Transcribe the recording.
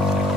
Uh...